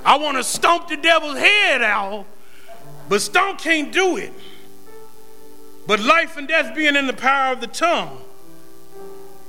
I want to stomp the devil's head out, but Stomp can't do it. But life and death being in the power of the tongue.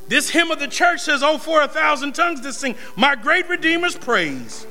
This hymn of the church says, Oh, for a thousand tongues to sing my great Redeemer's praise.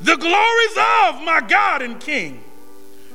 The glories of my God and King,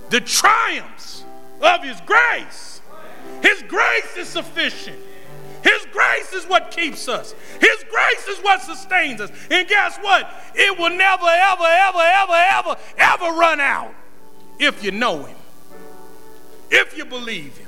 the triumphs of his grace his grace is sufficient. His grace is what keeps us. His grace is what sustains us. And guess what? It will never, ever, ever, ever, ever, ever run out if you know Him, if you believe Him.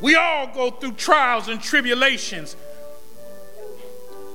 We all go through trials and tribulations.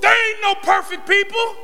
There ain't no perfect people.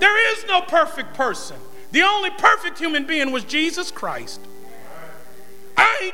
There is no perfect person. The only perfect human being was Jesus Christ.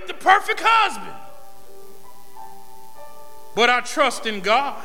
The perfect husband. But I trust in God.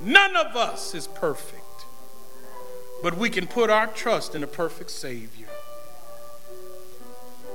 None of us is perfect. But we can put our trust in a perfect Savior.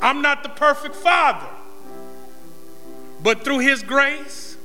I'm not the perfect father. But through His grace,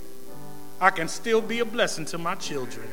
I can still be a blessing to my children.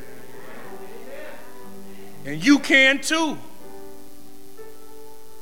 And you can too.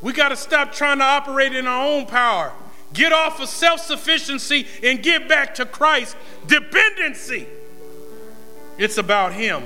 We got to stop trying to operate in our own power. Get off of self sufficiency and get back to Christ. Dependency. It's about Him.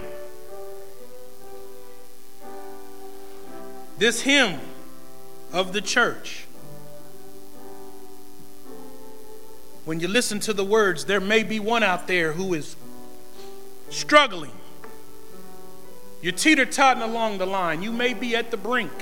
This hymn of the church, when you listen to the words, there may be one out there who is struggling. You're teeter totting along the line. You may be at the brink.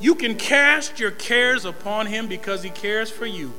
You can cast your cares upon him because he cares for you.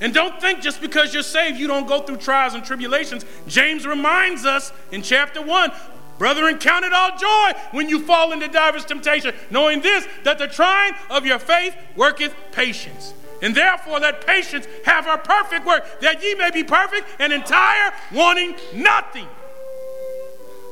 And don't think just because you're saved, you don't go through trials and tribulations. James reminds us in chapter 1 Brethren, count it all joy when you fall into divers temptation, knowing this, that the trying of your faith worketh patience. And therefore, let patience have her perfect work, that ye may be perfect and entire, wanting nothing.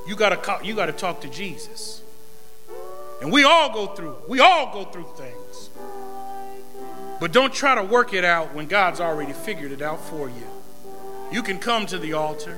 you gotta you gotta talk to Jesus. And we all go through, we all go through things. But don't try to work it out when God's already figured it out for you. You can come to the altar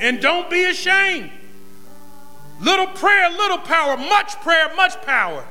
and don't be ashamed. Little prayer, little power, much prayer, much power.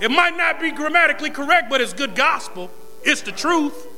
It might not be grammatically correct, but it's good gospel. It's the truth.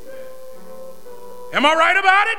Am I right about it?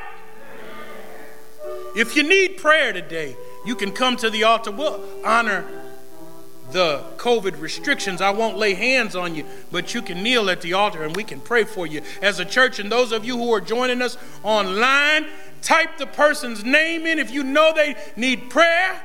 If you need prayer today, you can come to the altar. We'll honor the COVID restrictions. I won't lay hands on you, but you can kneel at the altar and we can pray for you as a church. And those of you who are joining us online, type the person's name in if you know they need prayer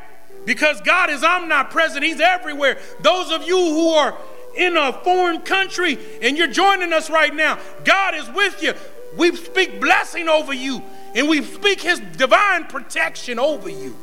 because God is omnipresent, He's everywhere. Those of you who are in a foreign country and you're joining us right now, God is with you. We speak blessing over you and we speak His divine protection over you.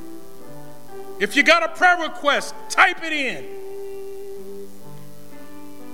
If you got a prayer request, type it in.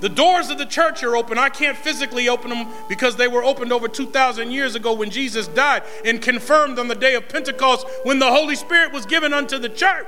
The doors of the church are open. I can't physically open them because they were opened over 2,000 years ago when Jesus died and confirmed on the day of Pentecost when the Holy Spirit was given unto the church.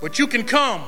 But you can come.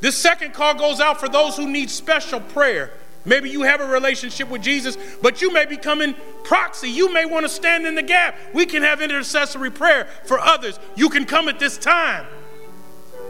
This second call goes out for those who need special prayer. Maybe you have a relationship with Jesus, but you may be coming proxy. You may want to stand in the gap. We can have intercessory prayer for others. You can come at this time.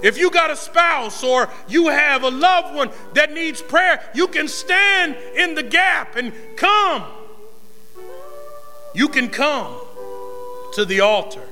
If you got a spouse or you have a loved one that needs prayer, you can stand in the gap and come. You can come to the altar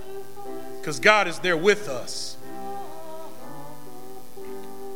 because God is there with us.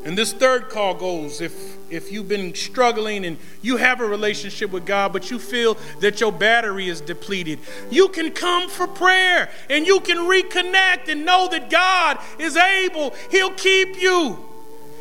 And this third call goes if if you've been struggling and you have a relationship with God, but you feel that your battery is depleted, you can come for prayer and you can reconnect and know that God is able. He'll keep you.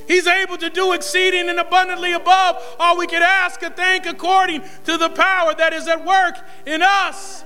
He's able to do exceeding and abundantly above all we could ask or think according to the power that is at work in us.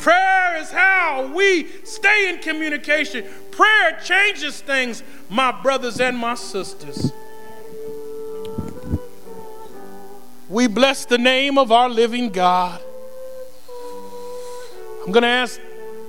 Prayer is how we stay in communication. Prayer changes things, my brothers and my sisters. We bless the name of our living God. I'm going to ask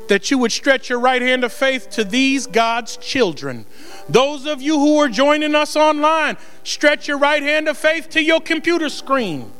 that you would stretch your right hand of faith to these God's children. Those of you who are joining us online, stretch your right hand of faith to your computer screen.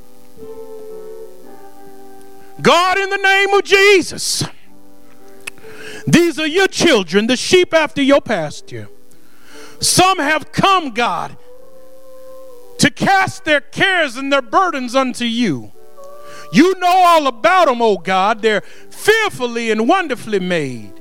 God, in the name of Jesus, these are your children, the sheep after your pasture. Some have come, God, to cast their cares and their burdens unto you. You know all about them, oh God. They're fearfully and wonderfully made.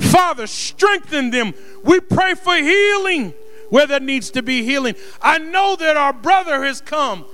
Father, strengthen them. We pray for healing where there needs to be healing. I know that our brother has come,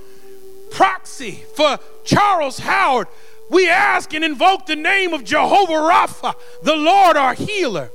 proxy for Charles Howard. We ask and invoke the name of Jehovah Rapha, the Lord our healer.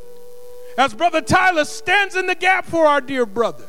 As Brother Tyler stands in the gap for our dear brother.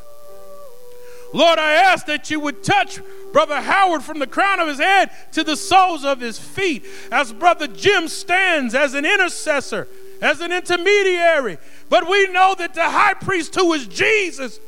Lord, I ask that you would touch Brother Howard from the crown of his head to the soles of his feet as Brother Jim stands as an intercessor, as an intermediary. But we know that the high priest, who is Jesus,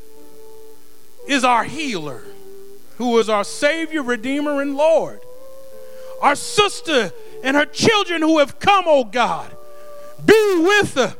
is our healer, who is our Savior, Redeemer, and Lord. Our sister and her children who have come, oh God, be with her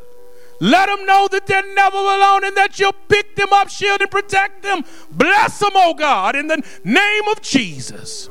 let them know that they're never alone and that you'll pick them up, shield, and protect them. Bless them, oh God, in the name of Jesus.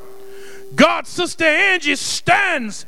God, Sister Angie stands.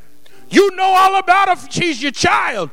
You know all about her. She's your child.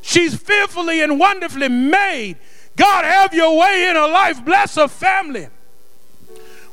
She's fearfully and wonderfully made. God, have your way in her life. Bless her family.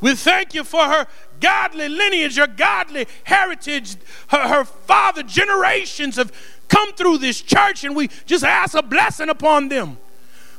We thank you for her godly lineage, her godly heritage, her, her father generations have come through this church and we just ask a blessing upon them.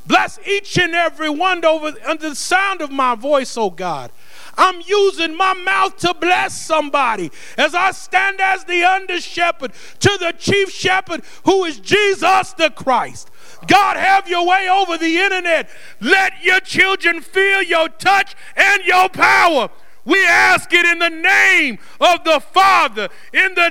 Bless each and every one over under the sound of my voice, oh God. I'm using my mouth to bless somebody as I stand as the under shepherd to the chief shepherd who is Jesus the Christ. God, have your way over the internet. Let your children feel your touch and your power. We ask it in the name of the Father, in the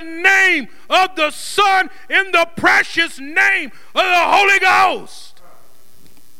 name of the Son, in the precious name of the Holy Ghost.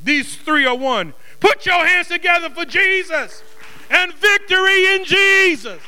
These three are one. Put your hands together for Jesus and victory in Jesus.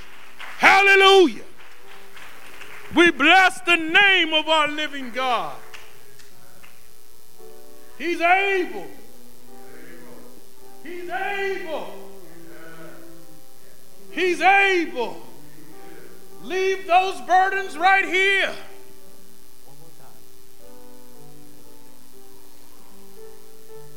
Hallelujah. We bless the name of our living God. He's able. He's able. He's able. Leave those burdens right here.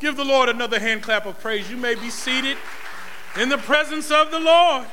Give the Lord another hand clap of praise. You may be seated in the presence of the Lord.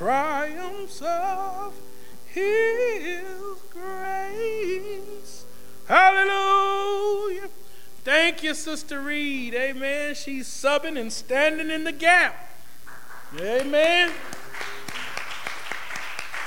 Triumphs of His grace. Hallelujah. Thank you, Sister Reed. Amen. She's subbing and standing in the gap. Amen.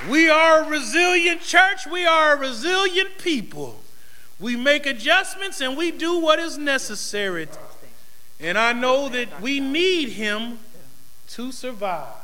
We are a resilient church. We are a resilient people. We make adjustments and we do what is necessary. And I know that we need Him to survive.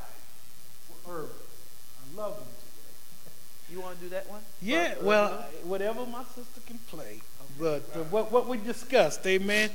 Love Him today. You want to do that one? Yeah, well, whatever my sister can play. But uh, what, what we discussed, amen.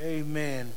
Amen.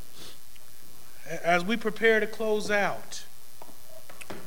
As we prepare to close out,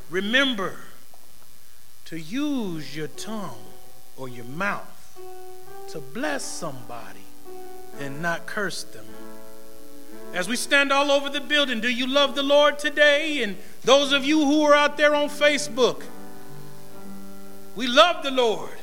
remember to use your tongue or your mouth to bless somebody and not curse them. As we stand all over the building, do you love the Lord today? And those of you who are out there on Facebook, we love the Lord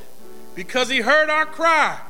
because He heard our cry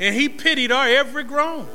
and He pitied our every groan.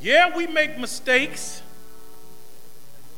Yeah, we make mistakes.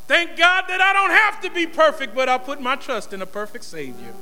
Thank God that I don't have to be perfect, but I put my trust in a perfect Savior.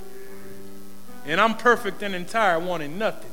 And I'm perfect and entire, wanting nothing.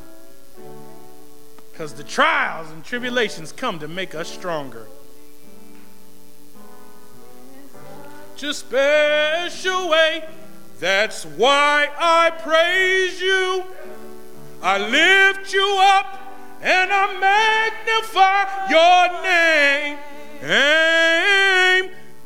Because the trials and tribulations come to make us stronger. Just special way. That's why I praise you. I lift you up and I magnify your name.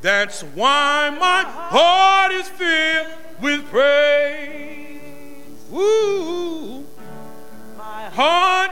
That's why my heart is filled with praise. Ooh. My heart,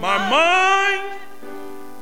my mind,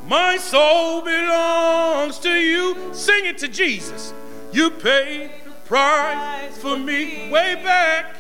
my soul belongs to you. Sing it to Jesus. You paid price for me way back,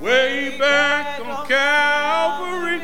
way back on Calvary.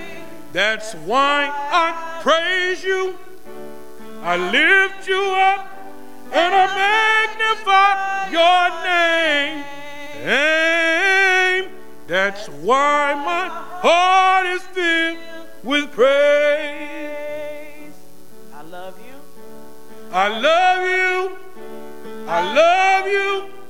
That's why I praise you. I lift you up and I magnify your name. Aim. That's why my heart is filled with praise. I love you. I love you. I love you.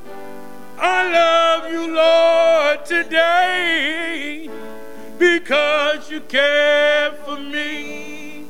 I love you, Lord, today because you care for me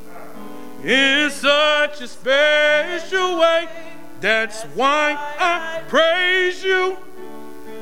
in such a special way. That's why I praise you.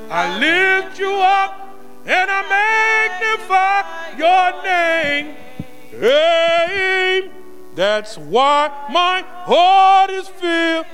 I lift you up and I magnify your name. Hey, that's why my heart is filled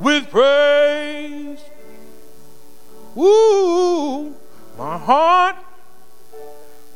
with praise. Ooh, my heart,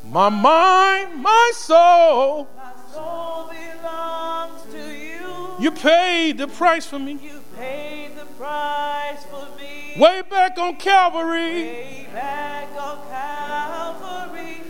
my mind, my soul. My soul belongs to you. You paid the price for me. You paid the price for me. Way back on Calvary. Way back on Calvary.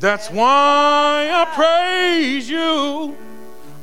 That's why I praise you.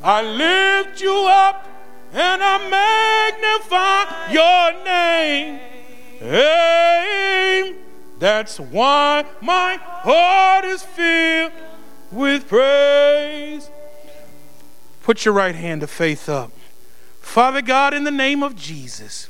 I lift you up and I magnify your name. Hey, that's why my heart is filled with praise. Put your right hand of faith up. Father God, in the name of Jesus,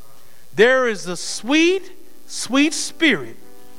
there is a sweet, sweet spirit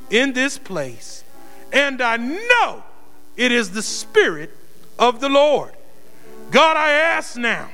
in this place. And I know it is the spirit of the Lord. God, I ask now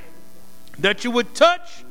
that you would touch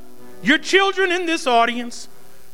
your children in this audience,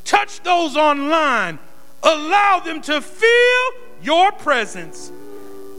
touch those online, allow them to feel your presence.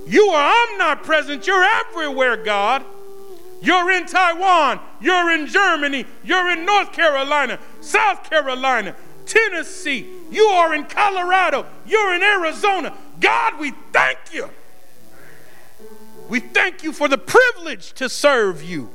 You are omnipresent, you're everywhere, God. You're in Taiwan, you're in Germany, you're in North Carolina, South Carolina, Tennessee, you are in Colorado, you're in Arizona. God, we thank you. We thank you for the privilege to serve you.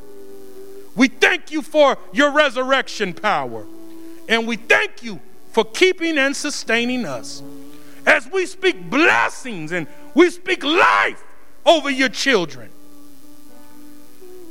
We thank you for your resurrection power. And we thank you for keeping and sustaining us. As we speak blessings and we speak life over your children.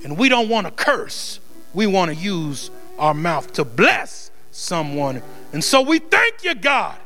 And we don't want to curse, we want to use our mouth to bless someone. And so we thank you, God,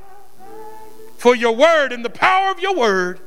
for your word and the power of your word.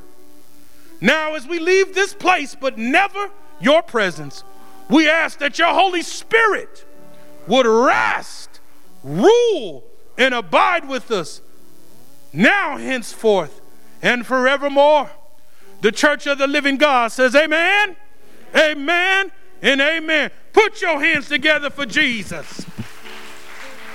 Now, as we leave this place, but never your presence, we ask that your Holy Spirit would rest, rule, and abide with us now, henceforth, and forevermore. The church of the living God says, Amen, Amen, and Amen. Put your hands together for Jesus.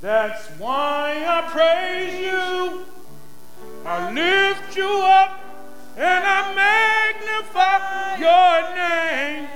That's why I praise you. I lift you up and I magnify your name.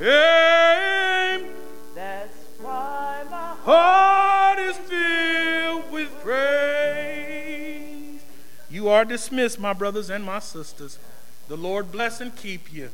Amen. That's why my heart is filled with praise. You are dismissed, my brothers and my sisters. The Lord bless and keep you.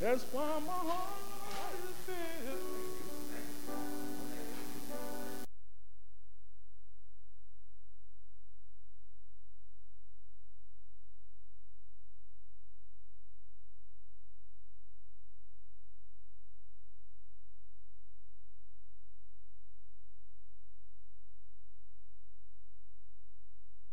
That's why my heart.